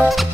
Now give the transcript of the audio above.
you